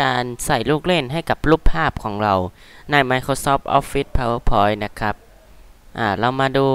การใส่ลูกเล่นให้กับรูปภาพของเราใน Microsoft Office PowerPoint นะครับอ่าเรามาดู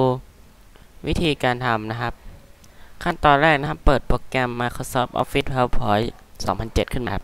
วิธีการทำนะครับ ขั้นตอนแรกนะครับ เปิดโปรแกรม Microsoft Office PowerPoint 2007 ขึ้นมาครับ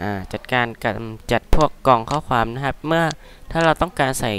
อ่าจัดการกับจัดพวกกล่องข้อความนะครับ เมื่อถ้าเราต้องการใส่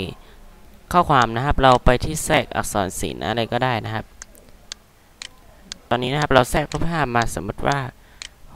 ข้อความนะครับ เราไปที่แทรกอักษรศิลป์อะไรก็ได้นะครับ ตอนนี้นะครับเราแทรกรูปภาพมาสมมติว่า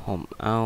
ผมเอา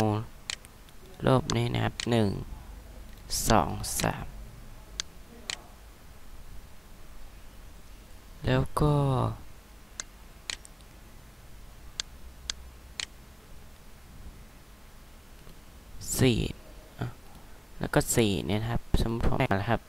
รูปนี้นะครับหนึ่งสองสามแล้วก็ สี่แล้วก็สี่เนี่ยครับ สมมติผมนะครับ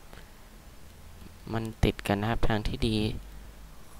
มันติดกันนะครับทางที่ดี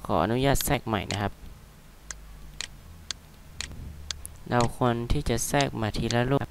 ขออนุญาตแทรกใหม่นะครับ เราควรที่จะแทรกมาทีละรูป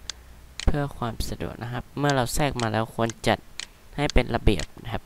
พื่อความสะดวกนะครับ เมื่อเราแทรกมาแล้วควรจัดให้เป็นระเบียบนะครับ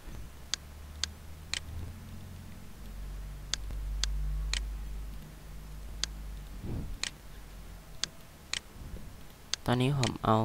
ตอนนี้ผมเอา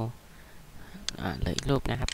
อเหลืออีกรูปนะครับ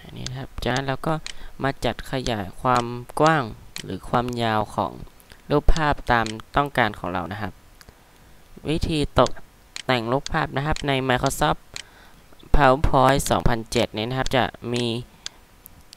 อันนี้ครับจากนั้นเราก็มาจัดขยายความกว้างหรือความยาวของรูปภาพตามต้องการของเรานะครับ วิธีตกแต่งรูปภาพนะครับใน Microsoft PowerPoint 2007เนี่ยนะครับ จะมี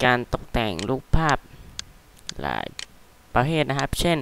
การตกแต่งรูปภาพหลายประเภทนะครับ เช่น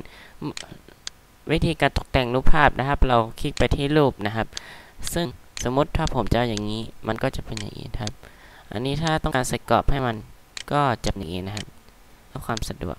วิธีการตกแต่งรูปภาพนะครับ เราคลิกไปที่รูปนะครับ ซึ่งสมมติถ้าผมจะอย่างนี้ มันก็จะเป็นอย่างนี้ครับ อันนี้ถ้าต้องการใส่กรอบให้มันก็จะเป็นอย่างนี้นะครับเพื่อความสะดวก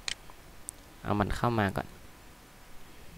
เอามันเข้ามาก่อน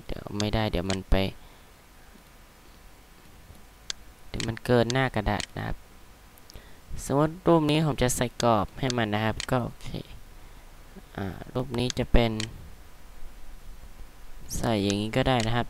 เดี๋ยวไม่ได้เดี๋ยวมันไป เกินหน้ากระดาษนะครับ สมมติรูปนี้ผมจะใส่กรอบให้มันนะครับ ก็โอเคอรูปนี้จะเป็นใส่อย่างนี้ก็ได้นะครับ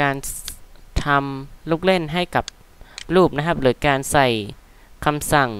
การทำลูกเล่นให้กับรูปนะครับ หรือการใส่คำสั่ง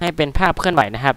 ให้เป็นภาพเคลื่อนไหวนะครับ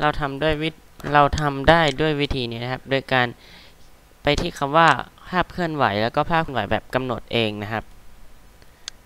เราทำด้วยวิธ เราทำได้ด้วยวิธีนี้นะครับ โดยการไปที่คำว่าภาพเคลื่อนไหว แล้วก็ภาพเคลื่อนไหวแบบกำหนดเองนะครับ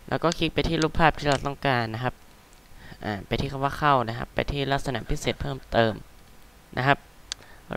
แล้วก็คลิกไปที่รูปภาพที่เราต้องการนะครับไปที่คำว่าเข้านะครับ ไปที่ลักษณะพิเศษเพิ่มเติมนะครับ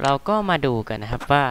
เราก็มาดูกันนะครับว่า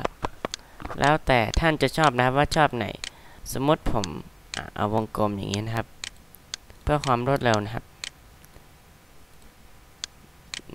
แล้วแต่ท่านจะชอบนะครับว่าชอบไหน สมมติผมเอาวงกลมอย่างนี้นะครับ เพื่อความรวดเร็วนะครับ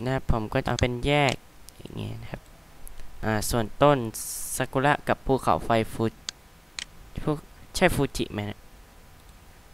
นะผมก็จะเป็นแยก อย่างเงี้ยนะครับอ่าส่วนต้นซากุระกับภูเขาไฟฟูฟูใช่ฟูจิไหม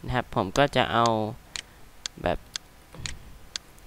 นะครับ ผมก็จะเอาแบบ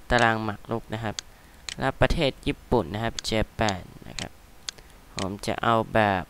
ตารางหมากรุกนะครับ แล้วประเทศญี่ปุ่นนะครับเจแปนนะครับ ผมจะเอาแบบ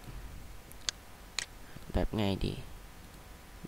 แบบไงดี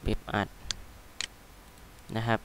บิบอัดนะครับ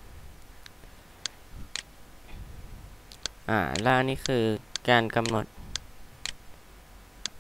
อ่าแล้วนนี้คือการกำหนด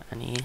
อันนี้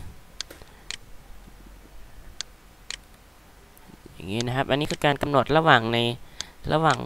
อย่างนี้นะครับ อันนี้คือการกำหนดระหว่างในระหว่าง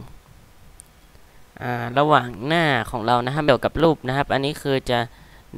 ระหว่างหน้าของเรานะครับเกี่ยวกับรูปนะครับ อันนี้คือจะ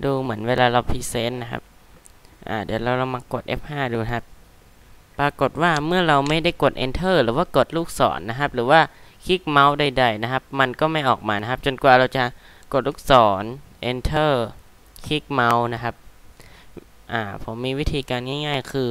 ดูเหมือนเวลาเรา present นะครับเดี๋ยวเราเรามากด F5 ดูครับ ปรากฏว่าเมื่อเราไม่ได้กด Enter หรือว่ากดลูกศรนะครับ หรือว่าคลิกเมาส์ใดๆนะครับ มันก็ไม่ออกมานะครับ จนกว่าเราจะกดลูกศร enter คลิกเมาส์นะครับ อ่าผมมีวิธีการง่าย ๆ คือ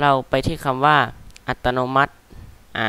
เราไปที่คำว่าอัตโนมัติอ่า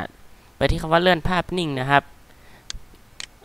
ไปที่คำว่าเลื่อนภาพนิ่งนะครับ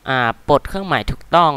อ่าปลดเครื่องหมายถูกต้อง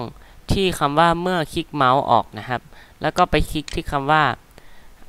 ที่คำว่าเมื่อคลิกเมาส์ออกนะครับ แล้วก็ไปคลิกที่คำว่า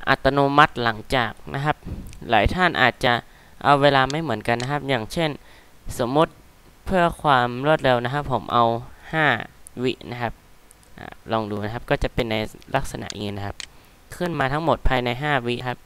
อัตโนมัติหลังจากนะครับ หลายท่านอาจจะเอาเวลาไม่เหมือนกันนะครับ อย่างเช่น สมมติเพื่อความรวดเร็วนะครับ ผมเอา 5 วินะครับอลองดูนะครับก็จะเป็นในลักษณะอย่างนี้นะครับ ขึ้นมาทั้งหมดภายใน 5 วิครับ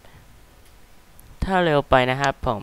ถ้าเร็วไปนะครับผม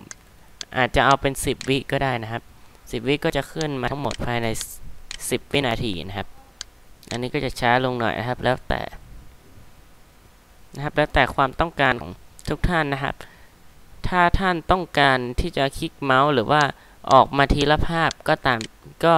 อาจจะเอาเป็น 10 วิก็ได้นะครับ 10 วิก็จะขึ้นมาทั้งหมดภายใน 10 วินาทีนะครับ อันนี้ก็จะช้าลงหน่อยนะครับ แล้วแต่นะครับ แล้วแต่ความต้องการของทุกท่านนะครับ ถ้าท่านต้องการที่จะคลิกเมาส์หรือว่าออกมาทีละภาพก็ตามก็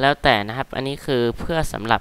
แล้วแต่นะครับ อันนี้คือเพื่อสำหรับ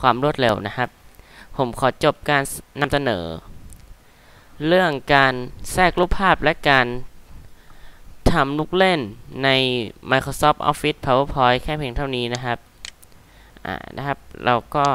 ความรวดเร็วนะครับ ผมขอจบการนำเสนอ เรื่องการแทรกรูปภาพและการทำลูกเล่นใน Microsoft Office PowerPoint แค่เพียงเท่านี้นะครับ อ่า นะครับ เราก็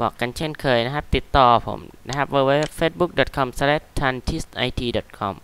บอกกันเช่นเคยนะครับ ติดต่อผมนะครับ www.facebook.com/tantistit.com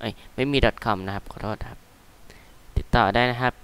เอ้ยไม่มี .com นะครับ ขอโทษครับ ติดต่อได้นะครับ